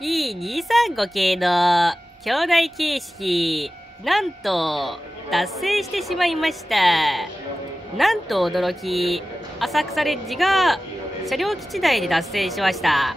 E235 系の兄弟形式、なんと、達成してしまいました。なんと驚き、浅草レンジが車両基地内で脱線しました。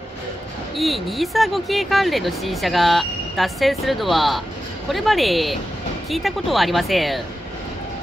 E235 系関連の新車が脱線するのは、これまで聞いたことはありません。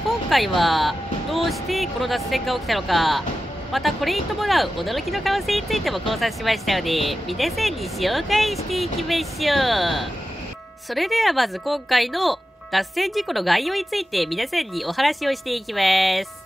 今回は、どうしてこの脱線が起きたのか、またこれに伴う驚きの可能性についても考察しましたので、皆さんに紹介していきましょう。それではまず今回の脱線事故の概要について皆さんにお話をしていきます。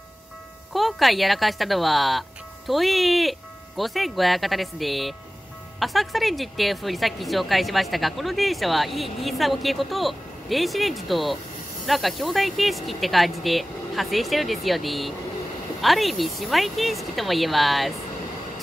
今回やらかしたのは、都営5500型ですね。浅草レンジっていう風にさっき紹介しましたが、この電車は E235 系こと電子レンジとなんか兄弟形式って感じで派生してるんですよね。ある意味姉妹形式とも言えます。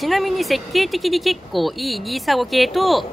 ちなみに設計的に結構いい235系と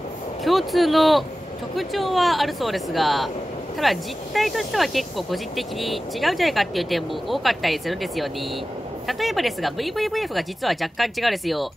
共通の特徴はあるそうですが、ただ実態としては結構個人的に違うんじゃないかっていう点も多かったりするんですよね。例えばですが VVVF が実は若干違うんですよ。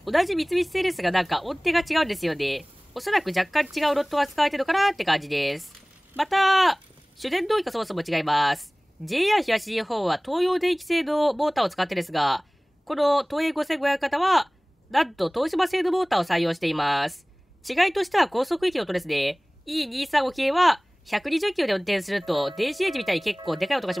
同じ三菱製ですがなんか音程が違うんですよね。おそらく若干違うロットが使われてるのかなって感じです。また、主電動機がそもそも違います。JR 東日本は東洋電気製のモーターを使ってですが、この東映5500型は、なんと東芝製のモーターを採用しています。違いとしては高速域の音ですね。E235 系は120キロで運転すると電子レンジみたいに結構でかい音がし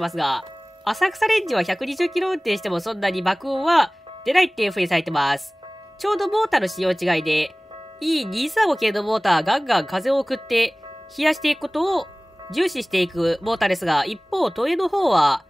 ますが、浅草レンジは120キロ運転してもそんなに爆音は出ないっていう風にされてます。ちょうどモーターの使用違いで、E235 系のモーターはガンガン風を送って冷やしていくことを重視していくモーターですが、一方、都営の方は、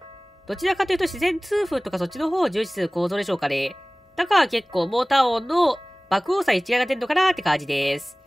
どちらかというと自然通風とかそっちの方を重視する構造でしょうかね。だから結構モーター音の爆音差に違いが出るのかなって感じです。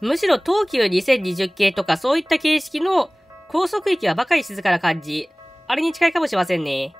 むしろ東急2020系とかそういった形式の高速域はバカり静かな感じ。あれに近いかもしれませんね。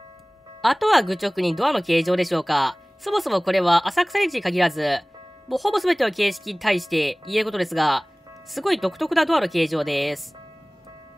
あとは愚直にドアの形状でしょうか。そもそもこれは浅草レンジに限らず、もうほぼ全ての形式に対して言えることですが、すごい独特なドアの形状です。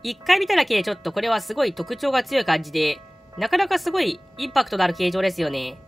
一回見ただけでちょっとこれはすごい特徴が強い感じで、なかなかすごいインパクトのある形状ですよね。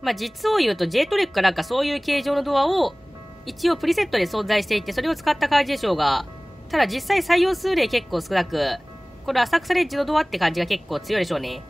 まあ、実を言うと J トレックかなんかそういう形状のドアを一応プリセットで存在していてそれを使った感じでしょうが、ただ実際採用数例結構少なく、これ浅草レッジのドアって感じが結構強いでしょうね。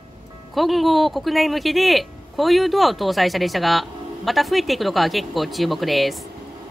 今後国内向けでこういうドアを搭載した列車がまた増えていくのかは結構注目です。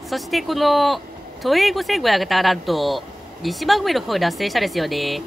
そしてこの都営5500型なんと西馬込の方に脱線したですよね。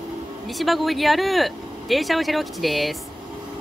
西馬込にある電車の車両基地です。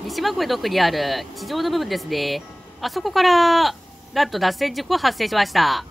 西馬込の奥にある地上の部分ですね。あそこから、なんと脱線事故が発生しました。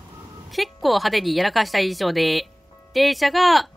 結構派手にやらかした印象で、電車が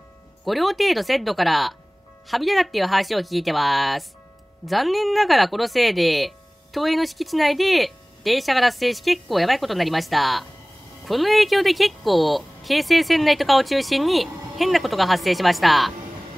5両程度線路からはみ出たっていう話を聞いてます。残念ながらこのせいで、東映の敷地内で電車が脱線し結構やばいことになりました。この影響で結構、京成線内とかを中心に変なことが発生しました。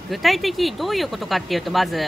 具体的にどういうことかっていうと、まず、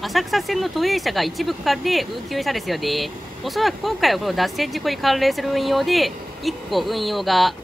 浅草線の都営車が一部区間で運休したですよね。おそらく今回はこの脱線事故に関連する運用で、1個運用が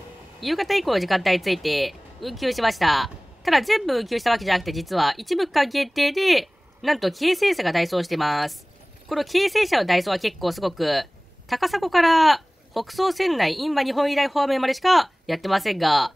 夕方以降の時間帯について運休しました。ただ全部運休したわけじゃなくて実は一部区間限定で、なんと京成車が代走してます。この京成車の代走は結構すごく、高砂から北総線内、インマ日本医大方面までしかやってませんが、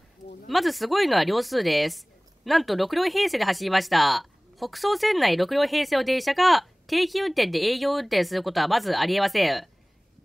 まずすごいのは両数です。なんと6両編成で走りました。北総線内6両編成の電車が定期運転で営業運転することはまずありえません。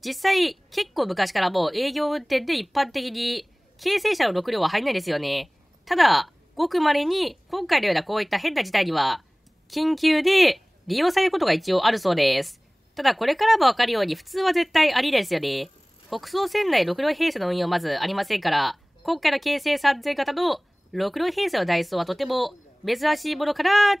実際、結構昔からもう営業運転で一般的に、京成車の6両は入んないですよね。ただ、ごく稀に、今回のようなこういった変な事態には、緊急で利用されることが一応あるそうです。ただ、これからもわかるように、普通は絶対ありですよね。北総線内6両編成の運用まずありませんから、今回の京成3000型の6両編成のダイソーはとても珍しいものかなーっ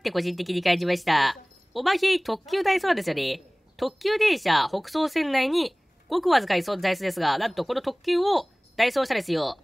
て個人的に感じました。おまけ特急ダイソーなんですよね。特急電車北総線内にごくわずかに存在するんですが、なんとこの特急をダイソーしたですよ。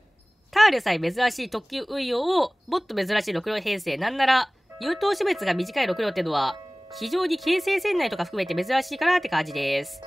ターレさえ珍しい特急運用をもっと珍しい6両編成、なんなら優等種別が短い6両っていうのは非常に京成線内とか含めて珍しいかなって感じです。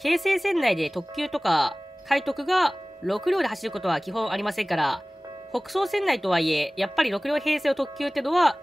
京成線内で特急とか快特が6両で走ることは基本ありませんから、北総線内とはいえ、やっぱり6両編成の特急ってのは、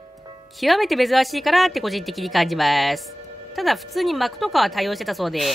極めて珍しいかなって個人的に感じます。ただ普通に幕とかは対応してたそうで、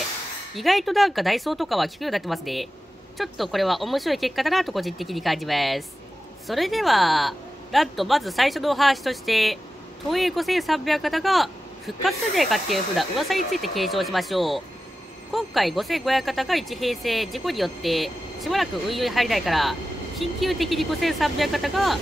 意外となんかダイソーとかは効くようになってますね。ちょっとこれは面白い結果だなと個人的に感じます。それでは、なんとまず最初のお話として、東映5300型が復活するんじゃないかっていう風な噂について継承しましょう。今回5500型が1平成事故によってしばらく運用に入りないから、緊急的に5300型が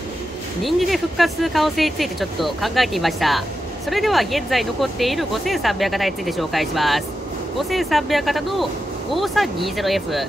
臨時で復活する可能性についてちょっと考えてみました。それでは現在残っている5300型について紹介します。5300型の 5320F。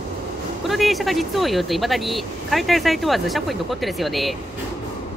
この電車が実を言うと未だに解体され問わず車庫に残ってるんですよね。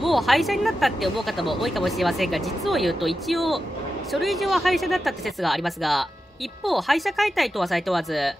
もう廃車になったって思う方も多いかもしれませんが、実を言うと一応、書類上は廃車だったって説がありますが、一方、廃車解体とはされ問わず、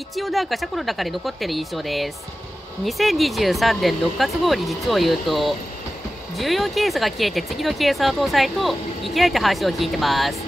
一応なんか車庫の中で残ってる印象です。2023年6月号に実を言うと、重要ケースが消えて次のケースを搭載といきなりって話を聞いてます。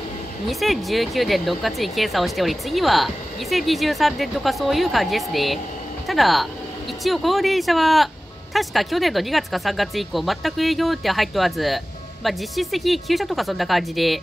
2019年6月に検査をしており、次は2023年とかそういう感じですね。ただ、一応この電車は、確か去年の2月か3月以降、全く営業運転入っておらず、まあ、実質的休車とかそんな感じで、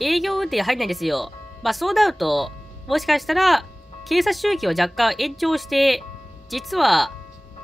営業運転入んないんですよ。まあ、そうなると、もしかしたら、検査周期を若干延長して、実は、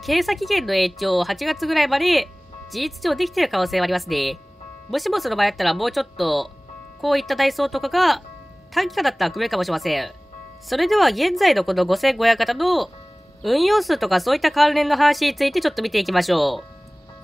検査期限の延長を8月ぐらいまで事実上できてる可能性はありますね。もしもその場合だったらもうちょっと、こういったダイソーとかが短期間だったら組めるかもしれません。それでは現在のこの5500型の運用数とかそういった関連の話についてちょっと見ていきましょ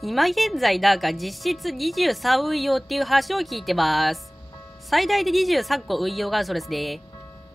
う。今現在なんか実質23運用っていう話を聞いてます。最大で23個運用があるそうですね。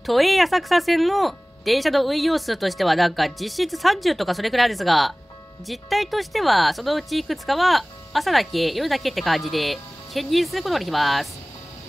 都営浅草線の電車の運用数としてはなんか実質30とかそれくらいですが、実態としてはそのうちいくつかは朝だけ夜だけって感じで兼任することができます。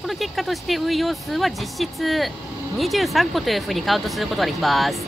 この結果として運用数は実質23個という風にカウントすることができます。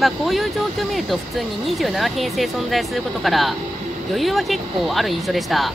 まあこういう状況を見ると普通に27編成存在することから余裕は結構ある印象でした。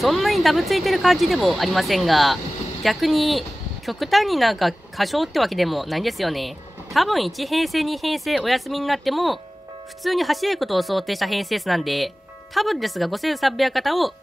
そんなにダブついてる感じでもありませんが、逆に極端になんか過小ってわけでもないんですよね。多分1編成2編成お休みになっても普通に走れることを想定した編成数なんで、多分ですが5300型を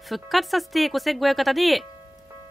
復活させて5500型で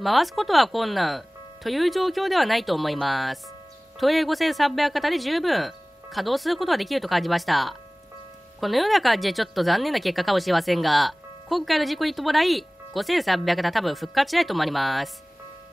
回すことは困難という状況ではないと思います。都営5300型で十分稼働することができると感じました。このような感じでちょっと残念な結果かもしれませんが、今回の事故に伴い、5300型多分復活しないと思います。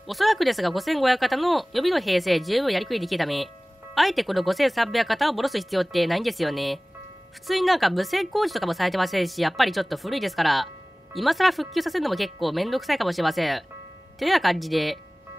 おそらくですが5500型の予備の編成十分やりくりできるため、あえてこの5300型を戻す必要ってないんですよね。普通になんか無線工事とかもされてませんし、やっぱりちょっと古いですから、今更復旧させるのも結構めんどくさいかもしれません。てな感じで、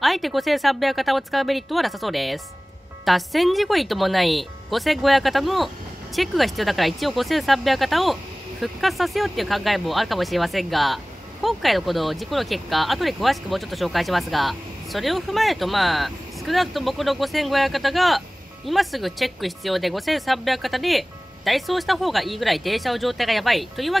あえて5300型を使うメリットはなさそうです。脱線事故に伴い、5500型のチェックが必要だから一応5300型を復活させようっていう考えもあるかもしれませんが、今回のこの事故の結果、後で詳しくもうちょっと紹介しますが、それを踏まえるとまあ、少なくともこの5500型が、今すぐチェック必要で5300型で、代走した方がいいぐらい電車の状態がやばいというわ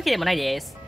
けでもないです。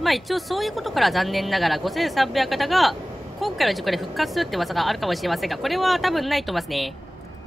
まあ一応そういうことから残念ながら5300型が今回の事故で復活するって噂があるかもしれませんが、これは多分ないと思いますね。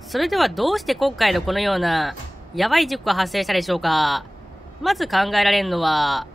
それではどうして今回のこのような、やばい事故が発生したでしょうかまず考えられるのは、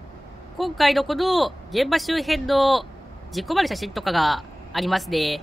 今回のこの現場周辺の事故場の写真とかがありますね。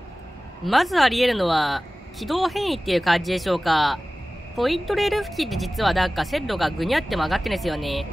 まずあり得るのは、軌道変異っていう感じでしょうか。ポイントレール付近って実はなんか線路がぐにゃって曲がってるんですよね。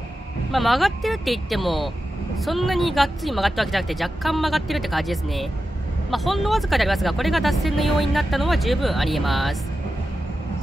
まあ曲がってるって言っても、そんなにがっつり曲がったわけじゃなくて若干曲がってるって感じですね。まあ、ほんのわずかでありますが、これが脱線の要因になったのは十分ありえます。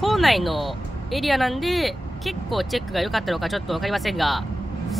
校内のエリアなんで、結構チェックが良かったのかちょっとわかりませんが、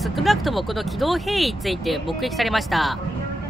少なくともこの軌道変異について目撃されました。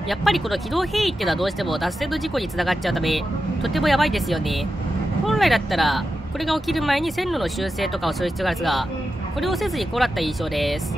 やっぱりこの軌道変異っていうのはどうしても脱線の事故につながっちゃうため、とてもやばいですよね。本来だったら、これが起きる前に線路の修正とかをする必要があるんですが、これをせずにこうなった印象です。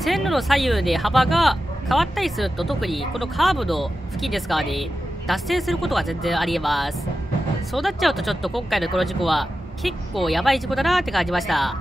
線路の左右で幅が変わったりすると特にこのカーブの付近ですからね、脱線することが全然ありえます。そうなっちゃうとちょっと今回のこの事故は結構やばい事故だなって感じました。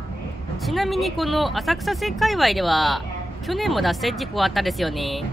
ちなみにこの浅草線界隈では去年も脱線事故があったんですよね。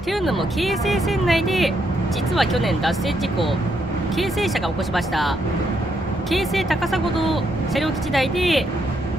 っていうのも京成線内で実は去年脱線事故京成車が起こしました。京成高砂道車両基地内で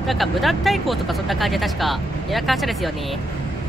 なんか無断対抗とかそんな感じで確かやらかしたですよね。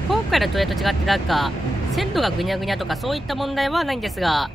今回の都営と違ってなんか線路がぐにゃぐにゃとかそういった問題はないんですが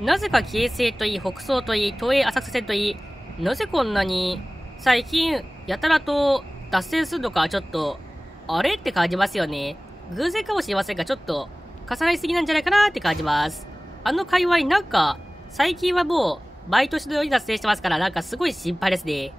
なぜか京成といい、北総といい、東映浅草線といい、なぜこんなに、最近、やたらと脱線するのかちょっと、あれって感じますよね。偶然かもしれませんが、ちょっと、重なりすぎなんじゃないかなって感じます。あの界隈なんか、最近はもう、毎年のように脱線してますから、なんかすごい心配ですね。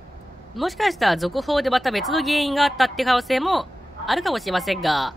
もしかしたら続報でまた別の原因があったって可能性もあるかもしれませんが、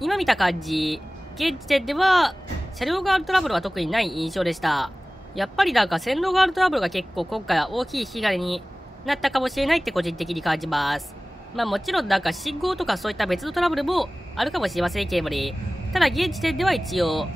今見た感じ、現時点では、車両側のトラブルは特にない印象でした。やっぱりなんか線路側のトラブルが結構今回は大きい被害になったかもしれないって個人的に感じます。まあもちろんなんか信号とかそういった別のトラブルもあるかもしれませんけれどもね。ただ現時点では一応、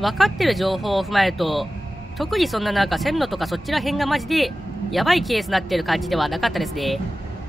分かってる情報を踏まえると、特にそんななんか線路とかそっちら辺がマジでやばいケースになってる感じではなかったですね。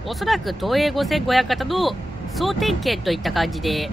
おそらく東映5500型の総点検といった感じで、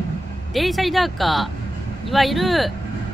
電車になんか、いわゆる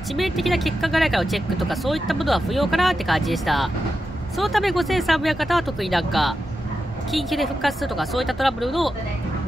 致命的な結果がないかのチェックとかそういったものは不要かなって感じでした。そのため5300型は特になんか、緊急で復活するとかそういったトラブルを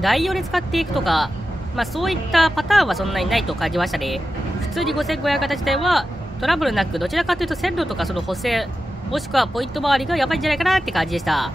代用で使っていくとか、まあそういったパターンはそんなにないと感じましたね。普通に5500型自体はトラブルなくどちらかというと線路とかその補正、もしくはポイント周りがやばいんじゃないかなって感じでした。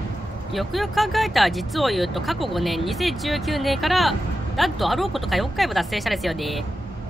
よくよく考えたら実を言うと過去5年、2019年からなんとあろうことか4回も脱線したですよね。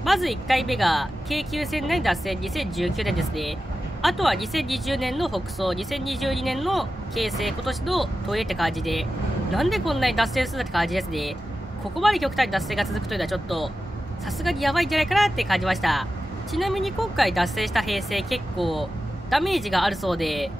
まず1回目が京急線内脱線2019年ですね。あとは2020年の北総、2022年の京成、今年の都営って感じで、なんでこんなに脱線するんだって感じですね。ここまで極端に脱線が続くというのはちょっと、さすがにやばいんじゃないかなって感じました。ちなみに今回脱線した平成結構ダメージがあるそうで、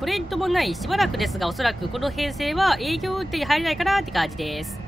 これに伴いしばらくですがおそらくこの編成は営業運転に入れないかなって感じです。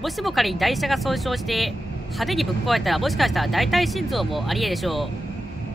もしも仮に台車が損傷して派手にぶっ壊れたらもしかしたら大体心臓もありえでしょう。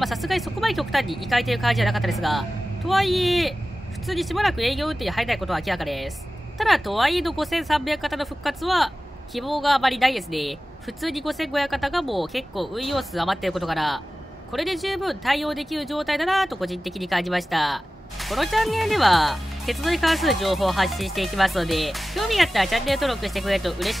まあさすがにそこまで極端にいかれてる感じじゃなかったですが、とはいえ、普通にしばらく営業運転に入らないことは明らかです。ただ、とはいえの5300型の復活は、希望があまりないですね。普通に5500型がもう結構運用数余ってることから、これで十分対応できる状態だなぁと個人的に感じました。このチャンネルでは、鉄道に関する情報を発信していきますので、興味があったらチャンネル登録してくれると嬉し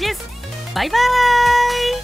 いです。バイバーイ